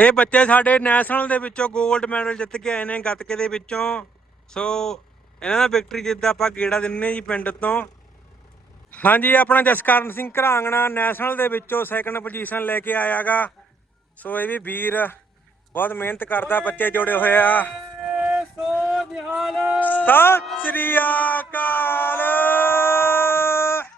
ਇਹ ਬੱਚੇ ਸਾਡੇ ਨੈਸ਼ਨਲ ਦੇ ਵਿੱਚੋਂ 골ਡ ਮੈਡਲ ਜਿੱਤ ਕੇ ਆਏ ਨੇ ਗੱਤਕੇ ਦੇ ਵਿੱਚੋਂ। ਸੋ ਇਹਨਾਂ ਦਾ ਵਿਕਟਰੀ ਜਿੱਤ ਆਪਾਂ ਗੇੜਾ ਦਿੰਨੇ ਜੀ ਪਿੰਡ ਤੋਂ। ਹਾਂਜੀ, ਆਪਣਾ ਜਸਕਰਨ ਸਿੰਘ ਘਰਾਂਗਣਾ ਨੈਸ਼ਨਲ ਦੇ ਵਿੱਚੋਂ ਸੈਕੰਡ ਪੋਜੀਸ਼ਨ ਲੈ ਕੇ ਆਇਆਗਾ। ਸੋ ਇਹ ਵੀ ਵੀਰ ਬਹੁਤ ਮਿਹਨਤ ਕਰਦਾ, ਬੱਚੇ ਜੁੜੇ ਹੋਏ ਆ। ਸਤਿ ਸ੍ਰੀ ਅਕਾਲ।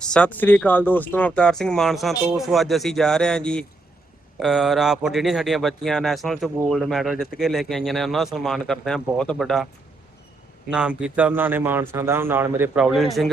ਸਤਿ ਸ੍ਰੀ ਅਕਾਲ ਦੋਸਤੋ, ਅਵਤਾਰ ਸਿੰਘ ਮਾਨਸਾ ਤੋਂ। ਸੋ, ਅੱਜ ਅਸੀਂ ਜਾ ਰਹੇ ਹਾਂ ਜੀ ਰਾਪੁਰ ਜਿਹੜੀਆਂ ਸਾਡੀਆਂ ਬੱਚੀਆਂ ਨੈਸ਼ਨਲ ਚ 골ਡ ਮੈਡਲ ਜਿੱਤ ਕੇ ਲੈ ਕੇ ਆਈਆਂ ਨੇ ਉਹਨਾਂ ਦਾ ਸਨਮਾਨ ਕਰਦੇ ਹਾਂ ਬਹੁਤ ਵੱਡਾ ਨਾਮ ਕੀਤਾ ਉਹਨਾਂ ਨੇ ਮਾਨਸਾ ਦਾ ਨਾਲ ਮੇਰੇ ਪ੍ਰੋਬਲਮ ਸਿੰਘ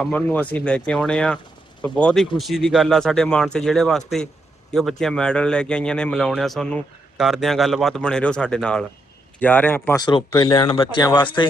ਅਮਨ ਨੂੰ ਅਸੀਂ ਲੈ ਕੇ ਆਉਣੇ ਆ ਸੋ ਬਹੁਤ ਹੀ ਖੁਸ਼ੀ ਦੀ ਗੱਲ ਆ ਸਾਡੇ ਮਾਨਸੇ ਜਿਹੜੇ ਵਾਸਤੇ ਕਿ ਉਹ ਬੱਚੀਆਂ ਮੈਡਲ ਲੈ ਕੇ ਆਈਆਂ ਨੇ ਮਿਲਾਉਣੇ ਆ ਤੁਹਾਨੂੰ ਕਰਦੇ ਆ ਗੱਲਬਾਤ ਬਣੇ ਰਹੋ ਸਾਡੇ ਨਾਲ। ਜਾ ਰਹੇ ਆਪਾਂ ਸਰੋਪੇ ਲੈਣ ਬੱਚਿਆਂ ਵਾਸਤੇ।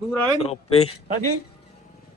ਦੂਰ ਆਏ ਸਰੋਪੇ। ਹਾਂਜੀ।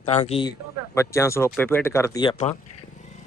ਤਾਂ ਕਿ ਬੱਚਿਆਂ ਸਰੋਪੇ ਭੇਟ ਕਰਦੀ ਆਪਾਂ।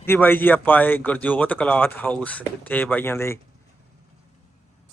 ਜੀ ਬਾਈ ਜੀ, ਆਪਾਂ ਆਏ ਗੁਰਜੋਤ ਕਲਾਥ ਹਾਊਸ, ਜਿੱਥੇ ਬਾਈਆਂ ਦੇ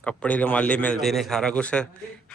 ਕੱਪੜੇ ਰਮਾਲੇ ਮਿਲਦੇ ਨੇ ਸਾਰਾ ਕੁਝ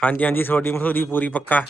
ਹਾਂਜੀ ਹਾਂਜੀ, ਤੁਹਾਡੀ ਮਸੂਰੀ ਪੂਰੀ ਪੱਕਾ?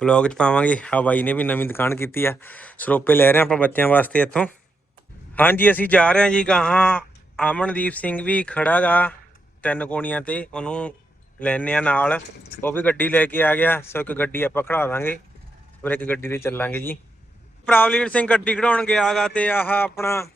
ਬਲੌਗ 'ਚ ਪਾਵਾਂਗੇ। ਆ ਬਾਈ ਨੇ ਵੀ ਨਵੀਂ ਦੁਕਾਨ ਕੀਤੀ ਆ। ਸਰੋਪੇ ਲੈ ਰਹੇ ਆਪਾਂ ਬੱਚਿਆਂ ਵਾਸਤੇ ਇੱਥੋਂ। ਹਾਂਜੀ, ਅਸੀਂ ਜਾ ਰਹੇ ਹਾਂ ਜੀ ਗਾਹਾਂ। ਅਮਨਦੀਪ ਸਿੰਘ ਵੀ ਖੜਾ ਗਾ ਤਿੰਨ ਕੋਣੀਆਂ ਤੇ। ਉਹਨੂੰ ਲੈਣੇ ਆ ਨਾਲ। ਉਹ ਵੀ ਗੱਡੀ ਲੈ ਕੇ ਆ ਗਿਆ। ਸੋ ਇੱਕ ਗੱਡੀ ਆਪਾਂ ਖੜਾ ਦਾਂਗੇ। ਫਿਰ ਇੱਕ ਗੱਡੀ ਤੇ ਚੱਲਾਂਗੇ ਜੀ। ਪ੍ਰਵਲੀਨ ਸਿੰਘ ਗੱਡੀ ਖੜਾਉਣ ਗਿਆ ਗਾ ਤੇ ਆਹ ਆਪਣਾ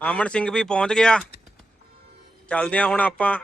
ਅਮਨ ਸਿੰਘ ਵੀ ਪਹੁੰਚ ਗਿਆ। ਚੱਲਦੇ ਆ ਹੁਣ ਆਪਾਂ।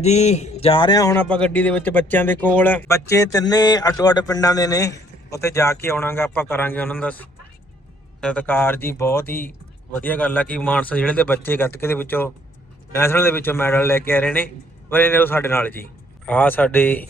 ਜੀ, ਜਾ ਰਹੇ ਹਾਂ ਹੁਣ ਆਪਾਂ ਗੱਡੀ ਦੇ ਵਿੱਚ ਬੱਚਿਆਂ ਦੇ ਕੋਲ। ਬੱਚੇ ਤਿੰਨੇ ਅੱਡੋ ਅੱਡ ਪਿੰਡਾਂ ਦੇ ਨੇ। ਉੱਥੇ ਜਾ ਕੇ ਆਉਣਾਗਾ, ਆਪਾਂ ਕਰਾਂਗੇ ਉਹਨਾਂ ਦਾ ਸਤਿਕਾਰ ਜੀ। ਬਹੁਤ ਹੀ ਵਧੀਆ ਗੱਲ ਆ ਕਿ ਮਾਨਸਾ ਜਿਹੜੇ ਦੇ ਬੱਚੇ ਗੱਤਕੇ ਦੇ ਵਿੱਚੋਂ, ਨੈਸ਼ਨਲ ਦੇ ਵਿੱਚੋਂ ਮੈਡਲ ਲੈ ਕੇ ਆ ਰਹੇ ਨੇ। ਬਰੇ ਨੇ ਉਹ ਸਾਡੇ ਨਾਲ ਜੀ। ਆ ਸਾਡੇ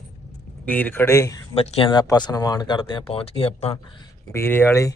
ਵੀਰ ਖੜੇ। ਬੱਚਿਆਂ ਦਾ ਆਪਾਂ ਸਨਮਾਨ ਕਰਦੇ ਆ ਪਹੁੰਚ ਗਏ ਆਪਾਂ ਵੀਰੇ ਵਾਲੇ।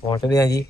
ਪਹੁੰਚਦੇ ਆ ਜੀ।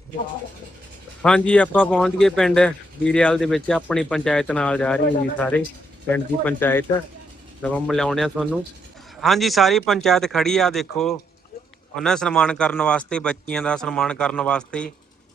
ਹਾਂਜੀ, ਆਪਾਂ ਪਹੁੰਚ ਗਏ ਪਿੰਡ ਵੀਰੇਵਾਲ ਦੇ ਵਿੱਚ, ਆਪਣੀ ਪੰਚਾਇਤ ਨਾਲ ਜਾ ਰਹੀ ਜੀ ਸਾਰੇ, ਪਿੰਡ ਦੀ ਪੰਚਾਇਤ। ਦਵਾ ਮਿਲਾਉਣੇ ਆ ਤੁਹਾਨੂੰ। ਹਾਂਜੀ, ਸਾਰੀ ਪੰਚਾਇਤ ਖੜੀ ਆ, ਦੇਖੋ। ਉਹਨਾਂ ਦਾ ਸਨਮਾਨ ਕਰਨ ਵਾਸਤੇ, ਬੱਚੀਆਂ ਦਾ ਸਨਮਾਨ ਕਰਨ ਵਾਸਤੇ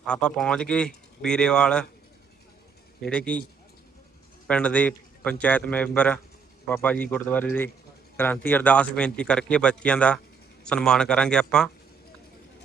ਆਪਾਂ ਪਹੁੰਚ ਗਏ ਵੀਰੇਵਾਲ ਜਿਹੜੇ ਕਿ ਪਿੰਡ ਦੇ ਪੰਚਾਇਤ ਮੈਂਬਰ ਬਾਬਾ ਜੀ ਗੁਰਦੁਆਰੇ ਦੇ ਕ੍ਰਾਂਤੀ ਅਰਦਾਸ ਬੇਨਤੀ ਕਰਕੇ ਬੱਚਿਆਂ ਦਾ ਸਨਮਾਨ ਕਰਾਂਗੇ ਆਪਾਂ।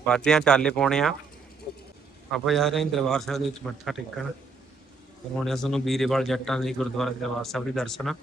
ਵਾਦਿਆਂ ਚਾਲੇ ਪਾਉਣੇ ਆ। ਆਪਾਂ ਜਾ ਰਹੇ ਹਾਂ ਦਰਬਾਰ ਸਾਹਿਬ ਦੇ ਵਿੱਚ ਮੱਥਾ ਟੇਕਣ ਹੁਣ ਸਾਨੂੰ ਵੀਰੇਵਾਲ ਜੱਟਾਂ ਦੇ ਗੁਰਦੁਆਰਾ ਦਰਬਾਰ ਸਾਹਿਬ ਦੇ ਦਰਸ਼ਨ।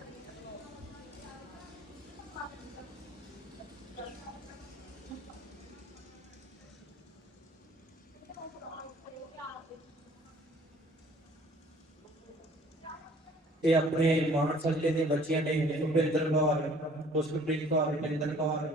ਇਹ ਆਪਣੇ ਮਾਨਸਾ ਜ਼ਿਲ੍ਹੇ ਦੇ ਬੱਚਿਆਂ ਨੇ ਭੁਪਿੰਦਰ ਕੌਰ, ਪੁਸ਼ਪਪ੍ਰੀਤ ਕੌਰ ਪਿੰਦਰ ਕੌਰ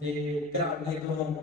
ਤੇ ਘਰਾਣੇ ਤੋਂ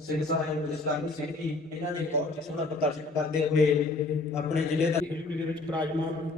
ਸਿੰਘ ਸਾਹਿਬ ਜਸਕਰਨ ਸਿੰਘ ਜੀ ਇਹਨਾਂ ਨੇ ਬਹੁਤ ਹੀ ਸੋਹਣਾ ਪ੍ਰਦਰਸ਼ਨ ਕਰਦੇ ਹੋਏ ਆਪਣੇ ਜ਼ਿਲ੍ਹੇ ਦਾ ਯੂਪੀ ਦੇ ਵਿੱਚ ਬਰਾਜਮਾਨ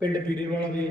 ਪਿੰਡ ਪੀਰੇਵਾਲਾ ਦੇ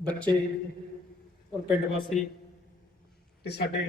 ਬੱਚੇ ਔਰ ਪਿੰਡ ਵਾਸੀ ਤੇ ਸਾਡੇ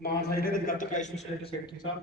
ਮਾਨਸਾ ਜ਼ਿਲ੍ਹੇ ਦੇ ਗੱਤਕਾ ਐਸੋਸੀਏਸ਼ਨ ਸੈਕਟਰੀ ਸਾਹਿਬ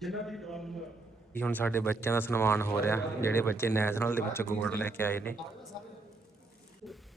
ਜਿਨ੍ਹਾਂ ਦੀ ਦੌਲਤ ਹੁਣ ਸਾਡੇ ਬੱਚਿਆਂ ਦਾ ਸਨਮਾਨ ਹੋ ਰਿਹਾ ਜਿਹੜੇ ਬੱਚੇ ਨੈਸ਼ਨਲ ਦੇ ਵਿੱਚ ਗੋਲਡ ਲੈ ਕੇ ਆਏ ਨੇ।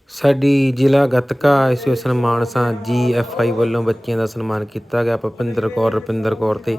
ਸਾਡੀ ਜ਼ਿਲ੍ਹਾ ਗੱਤਕਾ ਐਸੋਸੀਏਸ਼ਨ ਮਾਨਸਾ ਜੀ ਐੱਫ ਆਈ ਵੱਲੋਂ ਬੱਚਿਆਂ ਦਾ ਸਨਮਾਨ ਕੀਤਾ ਗਿਆ। ਭਪਿੰਦਰ ਕੌਰ, ਰੁਪਿੰਦਰ ਕੌਰ ਤੇ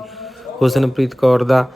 ਹੁਸਨਪ੍ਰੀਤ ਕੌਰ ਦਾ,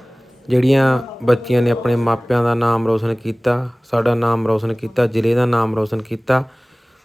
ਜਿਹੜੀਆਂ ਬੱਚੀਆਂ ਨੇ ਆਪਣੇ ਮਾਪਿਆਂ ਦਾ ਨਾਮ ਰੋਸ਼ਨ ਕੀਤਾ, ਸਾਡਾ ਨਾਮ ਰੋਸ਼ਨ ਕੀਤਾ, ਜ਼ਿਲ੍ਹੇ ਦਾ ਨਾਮ ਰੋਸ਼ਨ ਕੀਤਾ।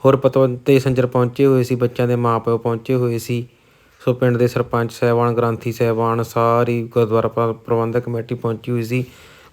ਹੋਰ ਪਤਵੰਤੇ ਸੰਜਰ ਪਹੁੰਚੇ ਹੋਏ ਸੀ, ਬੱਚਿਆਂ ਦੇ ਮਾਪੇ ਪਹੁੰਚੇ ਹੋਏ ਸੀ। ਸੋ ਪਿੰਡ ਦੇ ਸਰਪੰਚ ਸਾਹਿਬਾਨ, ਗ੍ਰੰਥੀ ਸਾਹਿਬਾਨ, ਸਾਰੀ ਗੁਰਦੁਆਰਾ ਪ੍ਰ- ਪ੍ਰਬੰਧਕ ਕਮੇਟੀ ਪਹੁੰਚੀ ਹੋਈ ਸੀ।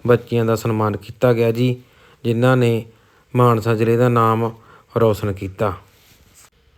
ਬੱਚਿਆਂ ਦਾ ਸਨਮਾਨ ਕੀਤਾ ਗਿਆ ਜੀ, ਜਿਨ੍ਹਾਂ ਨੇ ਮਾਨਸਾ ਜ਼ਿਲ੍ਹੇ ਦਾ ਨਾਮ ਰੋਸ਼ਨ ਕੀਤਾ।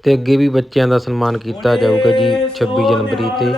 ਤੇ ਅੱਗੇ ਵੀ ਬੱਚਿਆਂ ਦਾ ਸਨਮਾਨ ਕੀਤਾ ਜਾਊਗਾ ਜੀ 26 ਜਨਵਰੀ ਤੇ।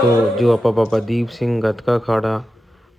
ਸੋ ਜੋ ਆਪਾਂ ਬਾਬਾ ਦੀਪ ਸਿੰਘ ਗੱਤਕਾ ਅਖਾੜਾ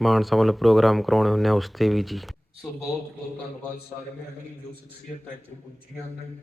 ਮਾਨਸਾ ਵੱਲੋਂ ਪ੍ਰੋਗਰਾਮ ਕਰਾਉਣੇ ਹੁੰਦੇ ਆ ਉਸ ਤੇ ਵੀ ਜੀ। ਸੋ ਬਹੁਤ ਬਹੁਤ ਧੰਨਵਾਦ ਸਾਰਿਆਂ ਦਾ ਜੋ ਸ਼ਖਸੀਅਤਾਂ ਇੱਥੇ ਪਹੁੰਚੀਆਂ ਨੇ।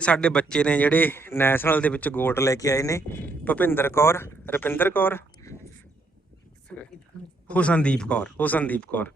ਸਾਡੇ ਬੱਚੇ ਨੇ ਜਿਹੜੇ ਨੈਸ਼ਨਲ ਦੇ ਵਿੱਚ ਗੋਲਡ ਲੈ ਕੇ ਆਏ ਨੇ ਭੁਪਿੰਦਰ ਕੌਰ ਰੁਪਿੰਦਰ ਕੌਰ ਹੁਸਨਦੀਪ ਕੌਰ ਹੁਸਨਦੀਪ ਕੌਰ।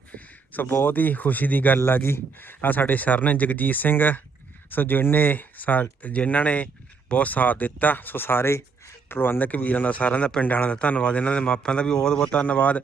ਸੋ ਬਹੁਤ ਹੀ ਖੁਸ਼ੀ ਦੀ ਗੱਲ ਆ ਗਈ ਆ ਸਾਡੇ ਸਰ ਨੇ ਜਗਜੀਤ ਸਿੰਘ ਸੋ ਜਿਹਨੇ ਸਾ- ਜਿਨ੍ਹਾਂ ਨੇ ਬਹੁਤ ਸਾਥ ਦਿੱਤਾ, ਸੋ ਸਾਰੇ ਪ੍ਰਬੰਧਕ ਵੀਰਾਂ ਦਾ, ਸਾਰਿਆਂ ਦਾ, ਪਿੰਡ ਵਾਲਿਆਂ ਦਾ ਧੰਨਵਾਦ। ਇਹਨਾਂ ਦੇ ਮਾਪਿਆਂ ਦਾ ਵੀ ਬਹੁਤ ਬਹੁਤ ਧੰਨਵਾਦ,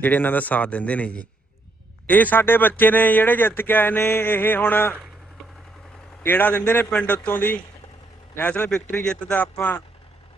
ਜਿਹੜੇ ਇਹਨਾਂ ਦਾ ਸਾਥ ਦਿੰਦੇ ਨੇ ਜੀ। ਇਹ ਸਾਡੇ ਬੱਚੇ ਨੇ, ਜਿਹੜੇ ਜਿੱਤ ਕੇ ਆਏ ਨੇ, ਇਹ ਹੁਣ ਕਿਹੜਾ ਦਿੰਦੇ ਨੇ ਪਿੰਡ ਉੱਤੋਂ ਦੀ? ਨੈਸ਼ਨਲ ਵਿਕਟਰੀ ਜਿੱਤ ਦਾ ਆਪਾਂ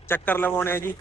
ਚੱਕਰ ਲਵਾਉਣੇ ਆ ਜੀ।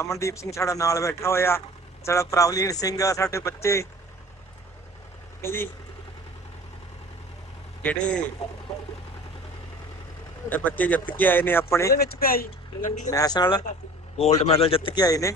ਅਮਨਦੀਪ ਸਿੰਘ ਸਾਡਾ ਨਾਲ ਬੈਠਾ ਹੋਇਆ। ਸਾਡਾ ਪ੍ਰਵਲੀਨ ਸਿੰਘ ਆ, ਸਾਡੇ ਬੱਚੇ। ਜੀ, ਜਿਹੜੇ ਇਹ ਬੱਚੇ ਜਿੱਤ ਕੇ ਆਏ ਨੇ ਆਪਣੇ। ਵਿੱਚ ਪਿਆ ਜੀ ਨੈਸ਼ਨਲ 골ਡ ਮੈਡਲ ਜਿੱਤ ਕੇ ਆਏ ਨੇ।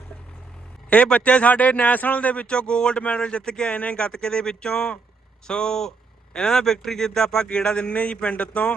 ਇਹ ਬੱਚੇ ਸਾਡੇ ਨੈਸ਼ਨਲ ਦੇ ਵਿੱਚੋਂ 골ਡ ਮੈਡਲ ਜਿੱਤ ਕੇ ਆਏ ਨੇ ਗੱਤਕੇ ਦੇ ਵਿੱਚੋਂ। ਸੋ ਇਹਨਾਂ ਦਾ ਵਿਕਟਰੀ ਜਿੱਦਾਂ ਆਪਾਂ ਗੇੜਾ ਦਿੰਨੇ ਜੀ ਪਿੰਡ ਤੋਂ।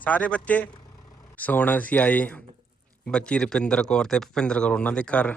ਸਾਰੇ ਬੱਚੇ। ਸੋ ਹੁਣ ਅਸੀਂ ਆਏ ਬੱਚੀ ਰੁਪਿੰਦਰ ਕੌਰ ਤੇ ਭੁਪਿੰਦਰ ਕੌਰ ਉਹਨਾਂ ਦੇ ਘਰ।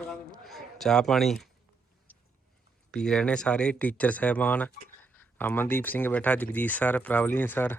ਚਾਹ ਪਾਣੀ ਪੀ ਰਹੇ ਨੇ ਸਾਰੇ। ਟੀਚਰ ਸਾਹਿਬਾਨ ਅਮਨਦੀਪ ਸਿੰਘ ਬੈਠਾ ਜਗਜੀਤ ਸਰ ਪ੍ਰਵਲੀਨ ਸਰ।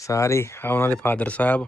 ਸਾਰੇ ਆ ਉਹਨਾਂ ਦੇ ਫਾਦਰ ਸਾਹਿਬ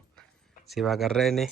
ਸੇਵਾ ਕਰ ਰਹੇ ਨੇ।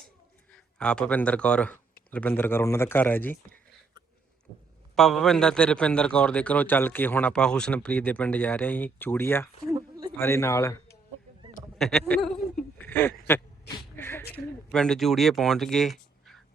ਆ ਭੁਪਿੰਦਰ ਕੌਰ, ਰੁਪਿੰਦਰ ਕੌਰ ਉਹਨਾਂ ਦਾ ਘਰ ਹੈ ਜੀ। ਪਾਪਾ ਭੁਪਿੰਦਰ ਤੇ ਰੁਪਿੰਦਰ ਕੌਰ ਦੇ ਘਰੋਂ ਚੱਲ ਕੇ ਹੁਣ ਆਪਾਂ ਹੁਸਨਪ੍ਰੀਤ ਦੇ ਪਿੰਡ ਜਾ ਰਹੇ ਹਾਂ ਜੀ, ਚੂੜੀਆ ਆਰੇ ਨਾਲ। ਪਿੰਡ ਚੂੜੀਏ ਪਹੁੰਚ ਗਏ।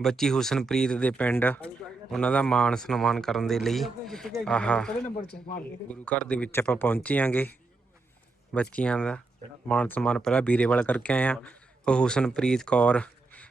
ਬੱਚੀ ਹੁਸਨਪ੍ਰੀਤ ਦੇ ਪਿੰਡ, ਉਹਨਾਂ ਦਾ ਮਾਣ ਸਨਮਾਨ ਕਰਨ ਦੇ ਲਈ ਆਹਾ ਗੁਰੂ ਘਰ ਦੇ ਵਿੱਚ ਆਪਾਂ ਪਹੁੰਚੇ ਆਂਗੇ ਬੱਚੀਆਂ ਦਾ। ਮਾਨ ਸਨਮਾਨ ਪਹਿਲਾਂ ਵੀਰੇਵਾਲ ਕਰਕੇ ਆਏ ਆ। ਉਹ ਹੁਸਨਪ੍ਰੀਤ ਕੌਰ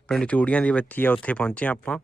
ਪਿੰਡ ਚੂੜੀਆਂ ਦੀ ਬੱਚੀ ਆ, ਉੱਥੇ ਪਹੁੰਚੇ ਆਪਾਂ।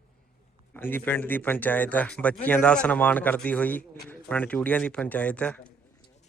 ਹਾਂਜੀ, ਪਿੰਡ ਦੀ ਪੰਚਾਇਤ ਬੱਚੀਆਂ ਦਾ ਸਨਮਾਨ ਕਰਦੀ ਹੋਈ ਪਿੰਡ ਚੂੜੀਆਂ ਦੀ ਪੰਚਾਇਤ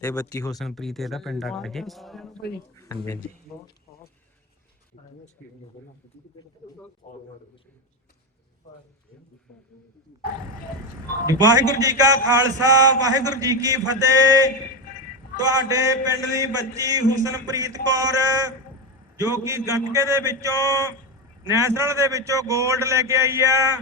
ਤੇ ਬੱਚੀ ਹੁਸਨਪ੍ਰੀਤ ਇਹਦਾ ਪਿੰਡ ਆ ਕੇ ਹਾਂਜੀ ਹਾਂਜੀ। ਵਾਹਿਗੁਰੂ ਜੀ ਕਾ ਖਾਲਸਾ, ਵਾਹਿਗੁਰੂ ਜੀ ਕੀ ਫਤਿਹ। ਤੁਹਾਡੇ ਪਿੰਡ ਦੀ ਬੱਚੀ ਹੁਸਨਪ੍ਰੀਤ ਕੌਰ, ਜੋ ਕਿ ਗੱਤਕੇ ਦੇ ਵਿੱਚੋਂ, ਨੈਸ਼ਨਲ ਦੇ ਵਿੱਚੋਂ 골ਡ ਲੈ ਕੇ ਆਈ ਆ।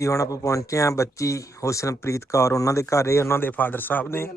ਜੀ, ਹੁਣ ਆਪਾਂ ਪਹੁੰਚੇ ਆ ਬੱਚੀ ਹੁਸਨਪ੍ਰੀਤ ਕੌਰ, ਉਹਨਾਂ ਦੇ ਘਰੇ ਉਹਨਾਂ ਦੇ ਫਾਦਰ ਸਾਹਿਬ ਨੇ।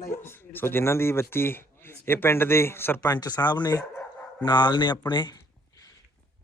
ਸੋ ਜਿਨ੍ਹਾਂ ਦੀ ਬੱਚੀ ਇਹ ਪਿੰਡ ਦੇ ਸਰਪੰਚ ਸਾਹਿਬ ਨੇ, ਨਾਲ ਨੇ ਆਪਣੇ।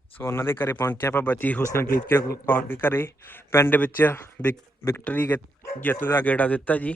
ਸੋ ਉਹਨਾਂ ਦੇ ਘਰੇ ਪਹੁੰਚੇ ਆਪਾਂ ਬੱਚੀ ਹੁਸਨਪ੍ਰੀਤ ਕੌਰ ਦੇ ਘਰੇ। ਪਿੰਡ ਵਿੱਚ ਵਿਕ- ਵਿਕਟਰੀ ਜਿੱਤ ਦਾ ਗੇੜਾ ਦਿੱਤਾ ਜੀ।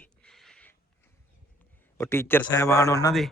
ਉਹ ਟੀਚਰ ਸਾਹਿਬਾਨ ਉਹਨਾਂ ਦੇ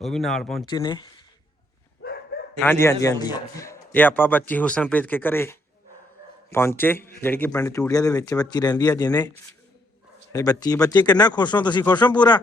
ਉਹ ਵੀ ਨਾਲ ਪਹੁੰਚੇ ਨੇ। ਹਾਂਜੀ ਹਾਂਜੀ ਹਾਂਜੀ। ਇਹ ਆਪਾਂ ਬੱਚੀ ਹੁਸਨਪ੍ਰੀਤ ਕੇ ਘਰੇ ਪਹੁੰਚੇ ਜਿਹੜੀ ਕਿ ਪਿੰਡ ਚੂੜੀਆ ਦੇ ਵਿੱਚ ਬੱਚੀ ਰਹਿੰਦੀ ਆ ਜਿਹਨੇ। ਇਹ ਬੱਚੀ ਬੱਚੀ ਕਿੰਨਾ ਖੁਸ਼ ਹੋ ਤੁਸੀਂ? ਖੁਸ਼ ਹੋ ਪੂਰਾ?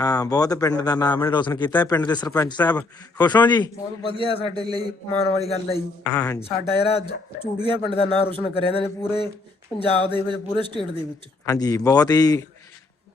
ਹਾਂ ਬਹੁਤ ਪਿੰਡ ਦਾ ਨਾਮ ਇਹਨੇ ਰੋਸ਼ਨ ਕੀਤਾ ਹੈ ਪਿੰਡ ਦੇ ਸਰਪੰਚ ਸਾਹਿਬ। ਖੁਸ਼ ਹੋ ਜੀ? ਬਹੁਤ ਵਧੀਆ ਸਾਡੇ ਲਈ ਮਾਣ ਵਾਲੀ ਗੱਲ ਹੈ ਜੀ। ਹਾਂ ਹਾਂਜੀ। ਸਾਡਾ ਜਿਹੜਾ ਜ- ਚੂੜੀਆ ਪਿੰਡ ਦਾ ਨਾਮ ਰੋਸ਼ਨ ਕਰਿਆ ਇਹਨਾਂ ਨੇ ਪੂਰੇ ਪੰਜਾਬ ਦੇ ਵਿੱਚ ਪੂਰੇ ਸਟੇਟ ਦੇ ਵਿੱਚ। ਹਾਂਜੀ ਬਹੁਤ ਹੀ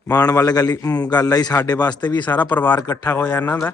ਮਾਣ ਵਾਲੀ ਗੱਲ ਗੱਲ ਆਈ ਸਾਡੇ ਵਾਸਤੇ ਵੀ ਸਾਰਾ ਪਰਿਵਾਰ ਇਕੱਠਾ ਹੋਇਆ ਇਹਨਾਂ ਦਾ।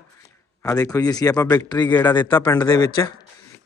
ਆ ਦੇਖੋ ਜੀ, ਅਸੀਂ ਆਪਾਂ ਵਿਕਟਰੀ ਗੇੜਾ ਦਿੱਤਾ ਪਿੰਡ ਦੇ ਵਿੱਚ।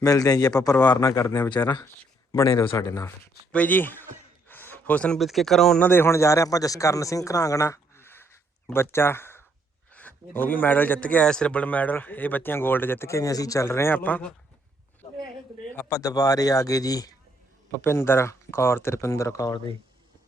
ਮਿਲਦੇ ਹਾਂ ਜੀ, ਆਪਾਂ ਪਰਿਵਾਰ ਨਾਲ ਕਰਦੇ ਹਾਂ ਵਿਚਾਰਾ। ਬਣੇ ਰਹੋ ਸਾਡੇ ਨਾਲ। ਬਈ ਜੀ ਹੁਸਨਪ੍ਰੀਤ ਕੇ ਘਰੋਂ ਉਹਨਾਂ ਦੇ ਹੁਣ ਜਾ ਰਹੇ ਆਪਾਂ ਜਸਕਰਨ ਸਿੰਘ ਘਰਾਂਗਣਾ। ਬੱਚਾ, ਉਹ ਵੀ ਮੈਡਲ ਜਿੱਤ ਕੇ ਆਇਆ ਸਿਲਵਰ ਮੈਡਲ। ਇਹ ਬੱਚਿਆਂ 골ਡ ਜਿੱਤ ਕੇ ਵੀ ਅਸੀਂ ਚੱਲ ਰਹੇ ਹਾਂ ਆਪਾਂ। ਆਪਾਂ ਦੁਬਾਰੇ ਆ ਗਏ ਜੀ, ਭੁਪਿੰਦਰ ਕੌਰ ਤੇ ਰੁਪਿੰਦਰ ਕੌਰ ਦੇ।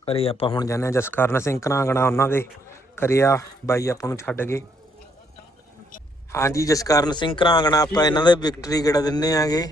ਘਰੇ ਆਪਾਂ ਹੁਣ ਜਾਂਦੇ ਹਾਂ ਜਸਕਰਨ ਸਿੰਘ ਘਰਾਂਗਣਾ ਉਹਨਾਂ ਦੇ ਘਰੇ ਬਾਈ ਆਪਾਂ ਨੂੰ ਛੱਡ ਗਏ। ਹਾਂਜੀ, ਜਸਕਰਨ ਸਿੰਘ ਘਰਾਂਗਣਾ ਆਪਾਂ ਇਹਨਾਂ ਦੇ ਵਿਕਟਰੀ ਗੇੜਾ ਦਿੰਨੇ ਆਗੇ।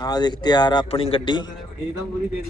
ਆ ਦੇਖ, ਤਿਆਰ ਆ ਆਪਣੀ ਗੱਡੀ।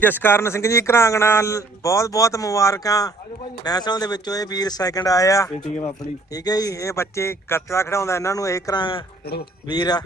ਜਸਕਰਨ ਸਿੰਘ ਜੀ ਘਰਾਂਗਣਾ, ਬਹੁਤ ਬਹੁਤ ਮੁਬਾਰਕਾਂ। ਨੈਸ਼ਨਲ ਦੇ ਵਿੱਚੋਂ ਇਹ ਵੀਰ ਸੈਕੰਡ ਆਇਆ ਠੀਕ ਹੈ ਜੀ, ਇਹ ਬੱਚੇ ਗੱਤਕਾ ਖੜਾਉਂਦਾ ਇਹਨਾਂ ਨੂੰ, ਇਹ ਘਰਾਂ ਵੀਰ ਆ।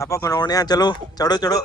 ਆਪਾਂ ਬਣਾਉਣੇ ਆ, ਚਲੋ ਚੜੋ ਚੜੋ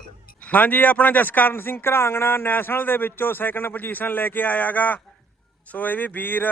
ਹਾਂਜੀ, ਆਪਣਾ ਜਸਕਰਨ ਸਿੰਘ ਘਰਾਂਗਣਾ ਨੈਸ਼ਨਲ ਦੇ ਵਿੱਚੋਂ ਸੈਕੰਡ ਪੋਜੀਸ਼ਨ ਲੈ ਕੇ ਆਇਆਗਾ। ਸੋ ਇਹ ਵੀ ਵੀਰ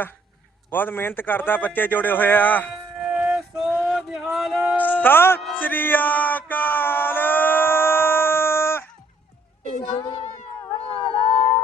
ਬਹੁਤ ਮਿਹਨਤ ਕਰਦਾ, ਬੱਚੇ ਜੋੜੇ ਹੋਏ ਆ। ਸਤਿ ਸ੍ਰੀ ਅਕਾਲ।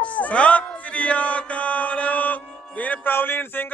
ਸਤਿ ਸ੍ਰੀ ਅਕਾਲ। ਵੀਰ ਪ੍ਰਵਲੀਨ ਸਿੰਘ,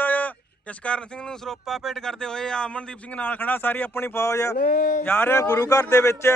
ਜਸਕਰਨ ਸਿੰਘ ਨੂੰ ਸਰੋਪਾ ਭੇਟ ਕਰਦੇ ਹੋਏ ਆ। ਅਮਨਦੀਪ ਸਿੰਘ ਨਾਲ ਖੜਾ, ਸਾਰੀ ਆਪਣੀ ਫੌਜ ਜਾ ਰਿਹਾ ਗੁਰੂ ਘਰ ਦੇ ਵਿੱਚ।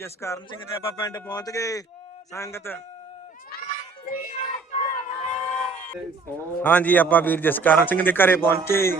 ਜਸਕਰਨ ਸਿੰਘ ਦੇ ਆਪਾਂ ਪਿੰਡ ਪਹੁੰਚ ਗਏ, ਸੰਗਤ। ਹਾਂਜੀ, ਆਪਾਂ ਵੀਰ ਜਸਕਰਨ ਸਿੰਘ ਦੇ ਘਰੇ ਪਹੁੰਚੇ।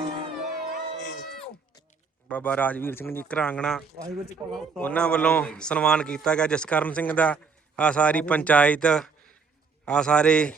ਬਾਬਾ ਰਾਜਵੀਰ ਸਿੰਘ ਜੀ ਘਰਾਂਗਣਾ। ਉਹਨਾਂ ਵੱਲੋਂ ਸਨਮਾਨ ਕੀਤਾ ਗਿਆ ਜਸਕਰਨ ਸਿੰਘ ਦਾ। ਆ ਸਾਰੀ ਪੰਚਾਇਤ, ਆ ਸਾਰੇ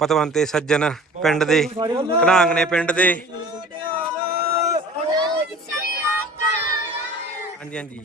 ਪਤਵੰਤੇ ਸੱਜਣ ਪਿੰਡ ਦੇ, ਘਰਾਂਗਣੇ ਪਿੰਡ ਦੇ। ਹਾਂਜੀ ਹਾਂਜੀ।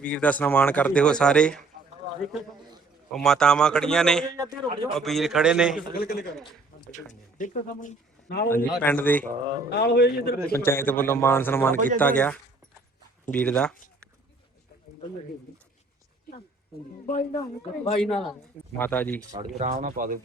ਵੀਰ ਦਾ ਸਨਮਾਨ ਕਰਦੇ ਹੋ ਸਾਰੇ। ਉਹ ਮਾਤਾਵਾਂ ਖੜੀਆਂ ਨੇ, ਉਹ ਵੀਰ ਖੜੇ ਨੇ। ਹਾਂਜੀ ਪਿੰਡ ਦੇ ਪੰਚਾਇਤ ਵੱਲੋਂ ਮਾਨ ਸਨਮਾਨ ਕੀਤਾ ਗਿਆ ਵੀਰ ਦਾ। ਮਾਤਾ ਜੀ। ਆਰਾਮ ਨਾਲ ਪਾ ਦਿਓ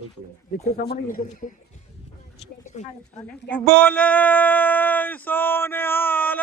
ਬੋਲੇ ਸੋਨਿਹਾਲ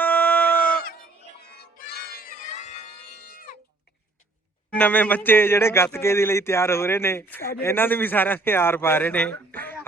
ਨਵੇਂ ਬੱਚੇ ਜਿਹੜੇ ਗੱਤਕੇ ਦੇ ਲਈ ਤਿਆਰ ਹੋ ਰਹੇ ਨੇ ਇਹਨਾਂ ਦੇ ਵੀ ਸਾਰਿਆਂ ਦੇ ਪਾ ਰਹੇ ਨੇ।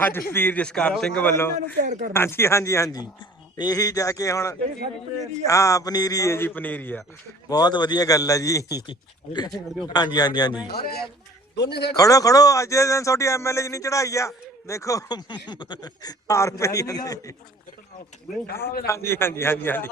ਅੱਜ ਵੀਰ ਜਸਕਾਰ ਸਿੰਘ ਵੱਲੋਂ ਹਾਂਜੀ ਹਾਂਜੀ ਹਾਂਜੀ। ਇਹੀ ਜਾ ਕੇ ਹੁਣ ਹਾਂ ਪਨੀਰੀ ਹੈ ਜੀ ਪਨੀਰੀ ਆ। ਬਹੁਤ ਵਧੀਆ ਗੱਲ ਆ ਜੀ। ਹਾਂਜੀ ਹਾਂਜੀ ਹਾਂਜੀ। ਖੜੋ ਖੜੋ ਅੱਜ ਦੇ ਦਿਨ ਤੁਹਾਡੀ ਐਮਐਲਏ ਜੀ ਨਹੀਂ ਚੜਾਈ ਆ। ਦੇਖੋ ਹਾਰ ਪਈ ਜਾਂਦੇ। ਹਾਂਜੀ ਹਾਂਜੀ ਹਾਂਜੀ ਹਾਂਜੀ।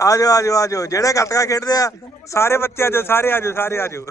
ਆਜੋ ਆਜੋ ਆਜੋ। ਜਿਹੜੇ ਗੱਤਕਾ ਖੇਡਦੇ ਆ ਸਾਰੇ ਬੱਚੇ ਆਜੋ ਸਾਰੇ ਆਜੋ ਸਾਰੇ ਆਜੋ।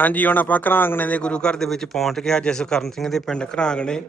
ਹਾਂਜੀ ਹੁਣ ਆਪਾਂ ਘਰਾਂਗਣੇ ਦੇ ਗੁਰੂ ਘਰ ਦੇ ਵਿੱਚ ਪਹੁੰਚ ਗਏ ਆ ਜਸਕਰਨ ਸਿੰਘ ਦੇ ਪਿੰਡ ਘਰਾਂਗਣੇ।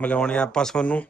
ਮਿਲਾਉਣੇ ਆ ਆਪਾਂ ਤੁਹਾਨੂੰ।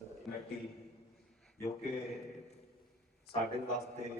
ਕਮੇਟੀ ਜੋ ਕਿ ਸਾਡੇ ਵਾਸਤੇ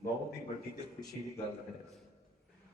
ਬਹੁਤ ਹੀ ਵੱਡੀ ਤੇ ਖੁਸ਼ੀ ਦੀ ਗੱਲ ਹੈ।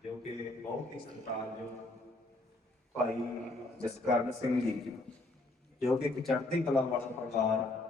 ਜੋ ਕਿ ਬਹੁਤ ਹੀ ਸਤਿਕਾਰਯੋਗ ਭਾਈ ਜਸਕਰਨ ਸਿੰਘ ਜੀ। ਜੋ ਕਿ ਚੜ੍ਹਦੀ ਕਲਾ ਵਾਲਾ ਪਰਿਵਾਰ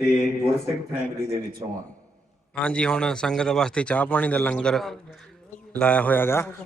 ਤੇ ਗੁਰਸਿੱਖ ਫੈਮਿਲੀ ਦੇ ਵਿੱਚੋਂ ਆ। ਹਾਂਜੀ, ਹੁਣ ਸੰਗਤ ਵਾਸਤੇ ਚਾਹ ਪਾਣੀ ਦਾ ਲੰਗਰ ਲਾਇਆ ਹੋਇਆਗਾ। ਸੰਗਤ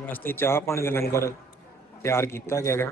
ਵਾਸਤੇ ਚਾਹ ਪਾਣੀ ਦਾ ਲੰਗਰ ਤਿਆਰ ਕੀਤਾ ਗਿਆ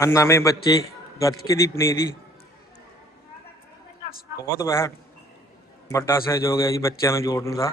ਆ ਨਵੇਂ ਬੱਚੇ ਗੱਤਕੇ ਦੀ ਪਨੀਰੀ ਬਹੁਤ ਵਹਿ ਵੱਡਾ ਸਹਿਯੋਗ ਹੈ ਜੀ ਬੱਚਿਆਂ ਨੂੰ ਜੋੜਨ ਦਾ।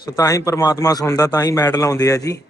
ਸੋ ਤਾਂ ਹੀ ਪ੍ਰਮਾਤਮਾ ਸੁਣਦਾ, ਤਾਂ ਹੀ ਮੈਡਲ ਆਉਂਦੇ ਆ ਜੀ।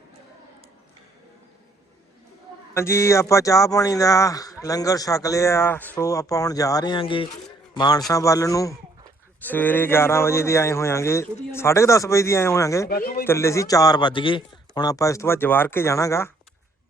ਹਾਂਜੀ, ਆਪਾਂ ਚਾਹ ਪਾਣੀ ਦਾ ਲੰਗਰ ਛਕ ਲਿਆ। ਸੋ ਆਪਾਂ ਹੁਣ ਜਾ ਰਹੇ ਹਾਂਗੇ ਮਾਨਸਾ ਵੱਲ ਨੂੰ। ਸਵੇਰੇ 11 ਵਜੇ ਦੇ ਆਏ ਹੋਵਾਂਗੇ 10:30 ਵਜੇ ਦੀ ਆਏ ਹੋਵਾਂਗੇ ਚੱਲੇ ਸੀ 4 ਵੱਜ ਗਏ। ਹੁਣ ਆਪਾਂ ਇਸ ਤੋਂ ਬਾਅਦ ਜਵਾਰ ਕੇ ਜਾਣਾਗਾ।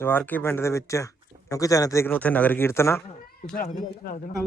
ਜਵਾਰ ਕੇ ਪਿੰਡ ਦੇ ਵਿੱਚ ਕਿਉਂਕਿ ਤਿੰਨ ਤਰੀਕ ਨੂੰ ਉੱਥੇ ਨਗਰ ਕੀਰਤਨ ਆ।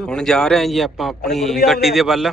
ਹੁਣ ਜਾ ਰਹੇ ਹਾਂ ਜੀ ਆਪਾਂ ਆਪਣੀ ਗੱਡੀ ਦੇ ਵੱਲ।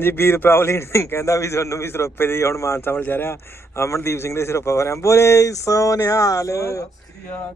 ਜੀ ਵੀਰ ਪ੍ਰਾਵਲੀ ਕਹਿੰਦਾ ਵੀ ਤੁਹਾਨੂੰ ਵੀ ਸਰੋਪੇ ਦੇ ਹੁਣ ਮਾਨਸਾ ਵੱਲ ਜਾ ਰਿਹਾ। ਅਮਨਦੀਪ ਸਿੰਘ ਦੇ ਸਰੋਪਾ ਵਰਿਆ ਬੋਲੇ ਸੋ ਨਿਹਾਲ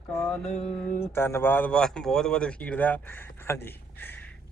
ਕਾਲ ਧੰਨਵਾਦ ਬਹੁਤ ਬਹੁਤ ਦਾ। ਹਾਂਜੀ।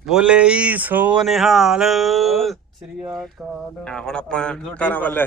ਬੋਲੇ ਈ ਸੋ ਨਿਹਾਲ ਸ੍ਰੀ ਅਕਾਲ ਹਾਂ ਹੁਣ ਆਪਾਂ ਘਰਾਂ ਵੱਲ।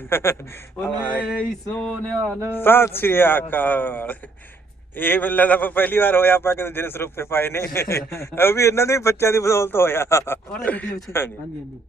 ਬੋਲੇ ਸੋਨਿਆਲ ਸਤਿ ਸ੍ਰੀ ਅਕਾਲ। ਇਹ ਲੱਗਦਾ ਆਪਾਂ ਪਹਿਲੀ ਵਾਰ ਹੋਇਆ ਆਪਾਂ ਕਿ ਦੂਜੇ ਨੇ ਸਰੋਪੇ ਪਾਏ ਨੇ। ਉਹ ਵੀ ਇਹਨਾਂ ਦੇ ਬੱਚਿਆਂ ਦੀ ਬਦੌਲਤ ਹੋਇਆ। ਹਾਂਜੀ। ਹਾਂਜੀ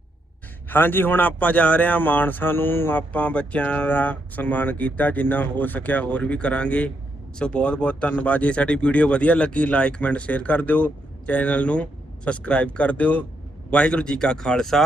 ਹਾਂਜੀ। ਹੁਣ ਆਪਾਂ ਜਾ ਰਹੇ ਹਾਂ ਮਾਨਸਾ ਨੂੰ। ਆਪਾਂ ਬੱਚਿਆਂ ਦਾ ਸਨਮਾਨ ਕੀਤਾ ਜਿੰਨਾ ਹੋ ਸਕਿਆ ਹੋਰ ਵੀ ਕਰਾਂਗੇ। ਸੋ ਬਹੁਤ ਬਹੁਤ ਧੰਨਵਾਦ। ਜੇ ਸਾਡੀ ਵੀਡੀਓ ਵਧੀਆ ਲੱਗੀ ਲਾਈਕ ਕਮੈਂਟ ਸ਼ੇਅਰ ਕਰ ਦਿਓ ਚੈਨਲ ਨੂੰ। ਸਬਸਕ੍ਰਾਈਬ ਕਰ ਦਿਓ। ਵਾਹਿਗੁਰੂ ਜੀ ਕਾ ਖਾਲਸਾ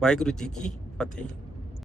ਵਾਹਿਗੁਰੂ ਜੀ ਕੀ ਫਤਿਹ।